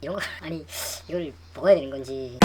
이런 걸 아니 이걸 먹어야 되는 건지.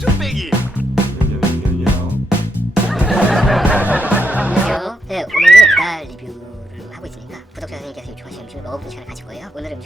쭈빼기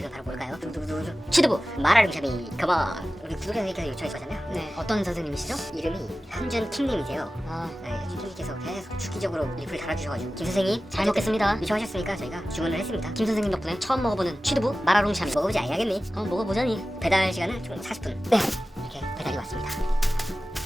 바로 뭘까요? 두두두두 취두부 마라름 샤미 컴온 우리 구독자 선생님께서 요청해 주셨잖아요 네, 어떤 선생님이시죠? 이름이 현준 킴님이세요 아, 네, 선생님께서 계속 주기적으로 리플 달아주셔가지고 김 선생님 잘 먹겠습니다. 요청하셨으니까 저희가 주문을 했습니다 김 선생님 덕분에 처음 먹어보는 취두부 마라롱샤미. 먹어보지 않냐겠니? 어, 먹어보자니. 배달 시간은 총 40분 네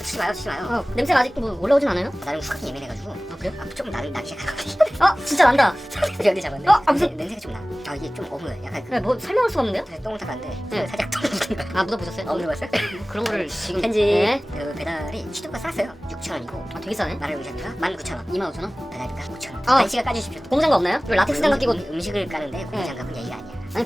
치지 마요 치지 마요 어, 냄새가 아직 뭐 올라오진 않아요? 나름 후각이 예민해가지고 아, 그래요? 아, 조금 나는 나기 시작하거든요 어, 진짜 난다. 연대 잡았네 어, 아, 무슨- 냄새, 가 좀 나 아 이게 좀 어무해 약간 그 그래, 뭐 설명할 수가 없는데요? 그래서 똥을 타봤는데 네. 살짝 똥을 묻은 거야 아, 묻어보셨어요? 어 물어봤어요? 그런 거를 지금. 현지 네. 그 배달이 취두가 쌌어요 6,000원이고 아, 되게 싸네. 마늘 음식이가 19,000원 25,000원? 배달비가 5,000원 아. 간식을 까주십시오 공장가 없나요? 이 라텍스 장갑 끼고. 음, 음식을 까는데 공장갑은 예의가 아니야 아니,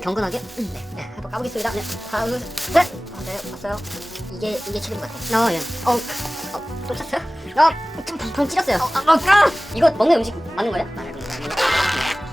경건하게? 네, 네 한번 까보겠습니다 네 하나 둘셋 어, 네 왔어요 이게 이게 취두부 같아요 아, 예. 어, 또 쌌어요? 아, 좀 팡팡 찌렸어요. 아, 아, 아! 이거 먹는 음식 맞는 거예요? 마늘 음식이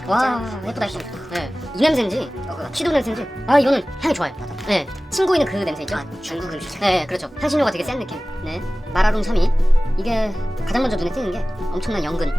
와, 예쁘다, 예쁘다. 네. 이 냄새인지, 어 그거 취두부 냄새인지. 아, 이거는 향이 좋아요. 네. 친구이는 그 냄새 있죠? 아 중국 음식 네, 네, 그렇죠. 향신료가 되게 센 느낌. 네. 마라롱 샤미. 이게 가장 먼저 눈에 띄는 게 엄청난 연근.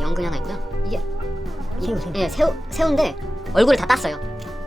연근이 하나 있고요. 이게 새우 예, 새우 새우인데 얼굴을 다 땄어요.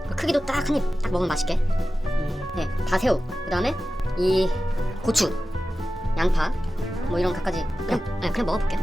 그 크기도 딱 한 입 딱 먹으면 맛있게. 예, 다 새우. 그 다음에 이 고추, 양파, 뭐 이런 갖가지 그냥 예, 그냥 먹어볼게요.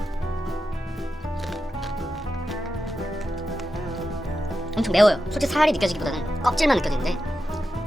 엄청 매워요. 솔직히 살이 느껴지기보다는 껍질만 느껴지는데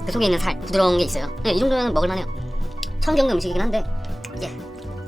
그 속에 있는 살 부드러운 게 있어요. 예, 이 정도면 먹을만해요. 처음 겪는 음식이긴 한데 이제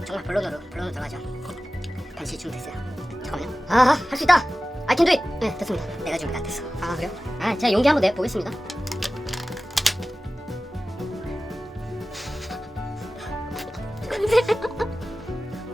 정말 본론으로 본론으로 들어가죠 간식 준비됐어요 잠깐만요 아, 할 수 있다. I can do it. 네, 됐습니다. 내가 준비 안 됐어 아, 그래요? 아, 제가 용기 한번 내 보겠습니다.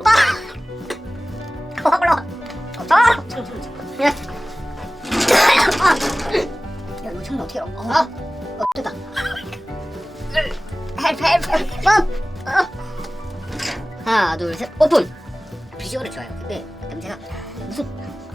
아! 어, 아, 어, 어. 하나, 둘, 셋, 오픈. 비주얼은 좋아요 근데 냄새가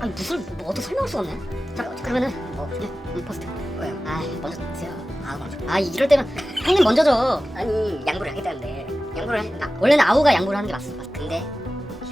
아니 무슨 뭐 어떻게 설명할 수가 없네. 자, 그러면은 뭐 네, 음, 포스트. 뭐예요? 아, 먼저 드세요. 아 먼저 아, 이럴 때는 형님 먼저 줘. 아니 양보를 하겠다는데 양보를 하 아, 원래는 아우가 양보를 하는 게 맞습니다. 근데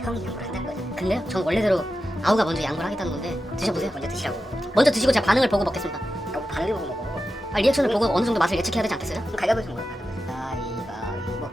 형이 양보를 한다는 거죠 근데요, 전 원래대로 아우가 먼저 양보를 하겠다는 건데 드셔보세요. 먼저 드시라고 먼저 드시고 제가 반응을 보고 먹겠습니다. 야, 뭐 반응을 보고 먹어 아, 리액션을 보고 어느 정도 맛을 예측해야 되지 않겠어요? 그럼 가위바위보 해서 먹어요 가위바위보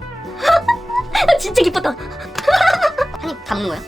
진짜 기뻤다. 한입다 먹는 거예요?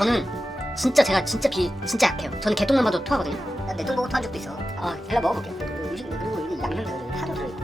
저는 진짜 제가 진짜 비 진짜 약해요. 저는 개똥만 봐도 토하거든요. 난 내 돈 보고 토한 적도 있어 아 일단 먹어볼게 음식 그리고 이게 양념들 하도 들어있고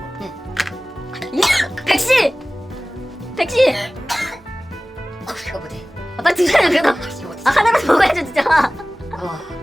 백씨, 백씨. 어 이거 못해 아, 빨리 드세요 그래도. 이거 못해 아 하나라도 먹어야죠 진짜. 아,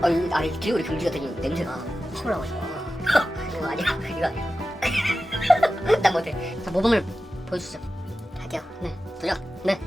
아, 이 아니 기울이 금지 같더니 냄새가 확 올라가지고 아, 이거 아니야 이거 아니야 난 못해 자 모범을 보여주시죠. 할게요 네. 도전 네.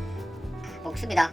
먹습니다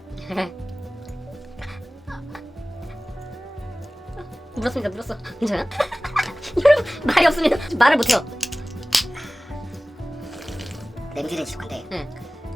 물었습니다 물었어. 괜찮아요? 여러분 말이 없습니다. 말을 못해요. 냄새는 지독한데 네.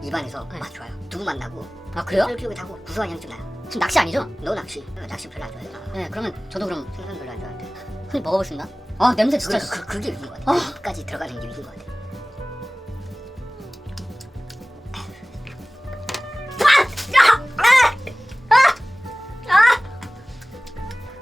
입안에서 네. 맛 좋아요 두부 맛 나고 아 그래요? 쫄깃쫄깃하고 구수한 향이 좀 나요 지금 낚시 아니죠? 너 낚시 어, 낚시 별로 안 좋아해 아, 네 그러면 저도 그럼 생선 별로 안 좋아하는데 흔히 먹어보겠습니다. 아 냄새 진짜. 그, 그, 그게 위인 것 같아 아. 입까지 들어가는 게 위인 것 같아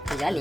괜찮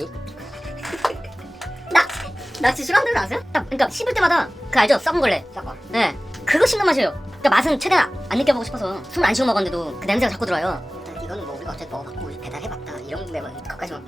니? 낚시 싫어하는 줄 아세요? 딱 그러니까 씹을 때마다 그 알죠? 썩은 걸레. 섞어 네. 그거 씹는 맛이에요. 그러니까 맛은 최대한 안 느껴보고 싶어서 숨을 안 쉬고 먹었는데도 그 냄새가 자꾸 들어요. 일단 이거는 뭐 우리가 어쨌든 먹어봤고 배달해봤다 이런 데만 것까지만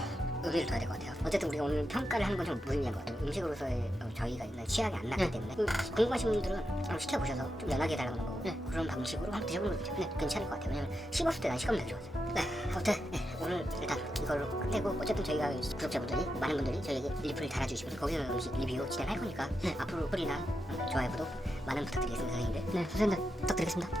의미를 둬야 될 것 같아요 어쨌든 우리가 오늘 평가를 하는 건 좀 무의미한 것 같아요 음식으로서의 어, 저희가 있는 취향이 안 났기 네. 때문에 음, 궁금하신 분들은 한번 시켜보셔서 좀 연하게 해달라고 하는 거고 네. 그런 방식으로 한번 드셔보는 것도 네, 괜찮을 것 같아요 왜냐면 씹었을 때 난 식감이 되게 좋았어요 네 아무튼 네, 오늘 일단 이걸로 끝내고 어쨌든 저희가 구독자분들이 많은 분들이 저희에게 리플을 달아주시면 거기서 음식 리뷰 진행할 거니까 네. 앞으로 꿀이나 어, 좋아요 구독 많은 부탁드리겠습니다 선생님들 네 선생님들 부탁드리겠습니다.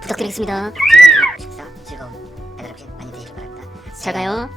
부탁드리겠습니다. 즐거운 식사 즐거운 배달 음식 많이 드시길 바랍니다 잘 가요.